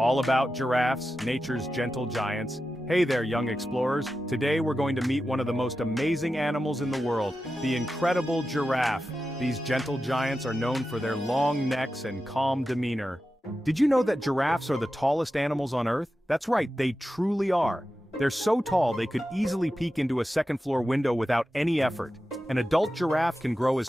all about giraffes, nature's gentle giants. Hey there, young explorers. Today we're going to meet one of the most amazing animals in the world, the incredible giraffe. These gentle giants are known for their long necks and calm demeanor. Did you know that giraffes are the tallest animals on Earth? That's right, they truly are. They're so tall they could easily peek into a second-floor window without any effort. An adult giraffe can grow as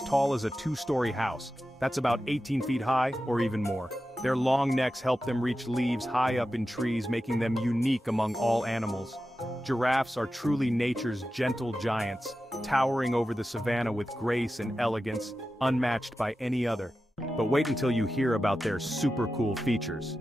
tall as a two-story house. That's about 18 feet high, or even more. Their long necks help them reach leaves high up in trees making them unique among all animals. Giraffes are truly nature's gentle giants, towering over the savanna with grace and elegance, unmatched by any other. But wait until you hear about their super cool features.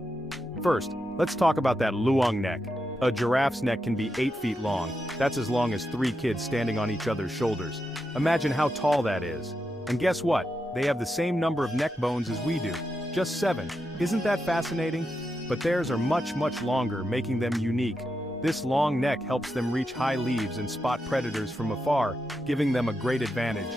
First, let's talk about that luang neck. A giraffe's neck can be 8 feet long, that's as long as three kids standing on each other's shoulders. Imagine how tall that is. And guess what? They have the same number of neck bones as we do. Just 7. Isn't that fascinating? But theirs are much much longer, making them unique. This long neck helps them reach high leaves and spot predators from afar, giving them a great advantage.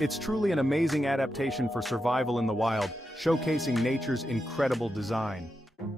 It's truly an amazing adaptation for survival in the wild, showcasing nature's incredible design.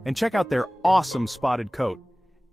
And check out their awesome spotted coat.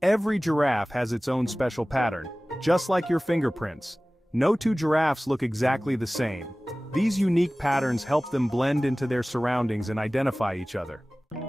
Every giraffe has its own special pattern, just like your fingerprints. No two giraffes look exactly the same. These unique patterns help them blend into their surroundings and identify each other.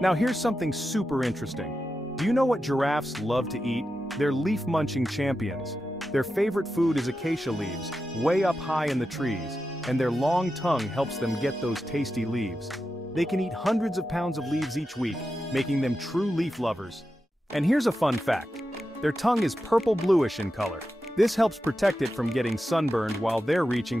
Now here's something super interesting. Do you know what giraffes love to eat? They're leaf-munching champions. Their favorite food is acacia leaves, way up high in the trees, and their long tongue helps them get those tasty leaves. They can eat hundreds of pounds of leaves each week, making them true leaf lovers. And here's a fun fact. Their tongue is purple-bluish in color. This helps protect it from getting sunburned while they're reaching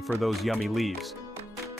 for those yummy leaves.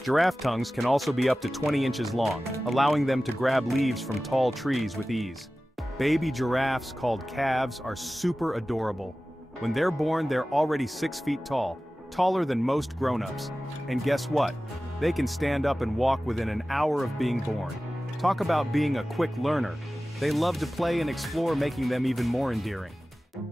Giraffe tongues can also be up to 20 inches long, allowing them to grab leaves from tall trees with ease. Baby giraffes, called calves, are super adorable. When they're born, they're already 6 feet tall, taller than most grown-ups. And guess what? They can stand up and walk within an hour of being born. Talk about being a quick learner. They love to play and explore making them even more endearing.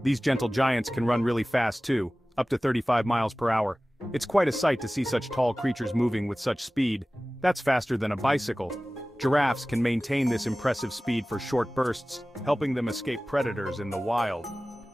These gentle giants can run really fast too, up to 35 miles per hour. It's quite a sight to see such tall creatures moving with such speed. That's faster than a bicycle. Giraffes can maintain this impressive speed for short bursts, helping them escape predators in the wild.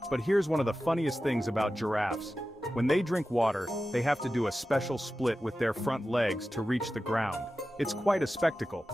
But here's one of the funniest things about giraffes. When they drink water, they have to do a special split with their front legs to reach the ground. It's quite a spectacle.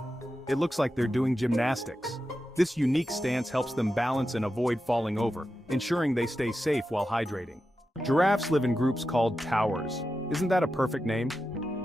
It looks like they're doing gymnastics. This unique stance helps them balance and avoid falling over, ensuring they stay safe while hydrating. Giraffes live in groups called towers. Isn't that a perfect name?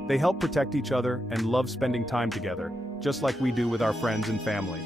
They help protect each other and love spending time together, just like we do with our friends and family.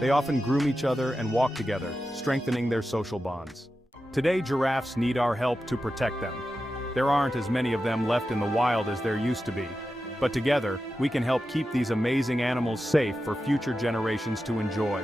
They often groom each other and walk together, strengthening their social bonds. Today giraffes need our help to protect them. There aren't as many of them left in the wild as there used to be, but together, we can help keep these amazing animals safe for future generations to enjoy.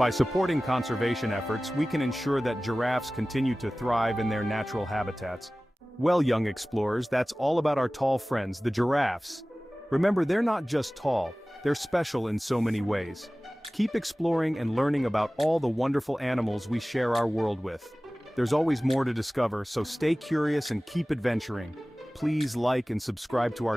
By supporting conservation efforts, we can ensure that giraffes continue to thrive in their natural habitats. Well, young explorers, that's all about our tall friends, the giraffes. Remember, they're not just tall, they're special in so many ways. Keep exploring and learning about all the wonderful animals we share our world with. There's always more to discover, so stay curious and keep adventuring. Please like and subscribe to our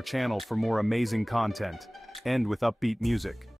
channel for more amazing content. End with upbeat music.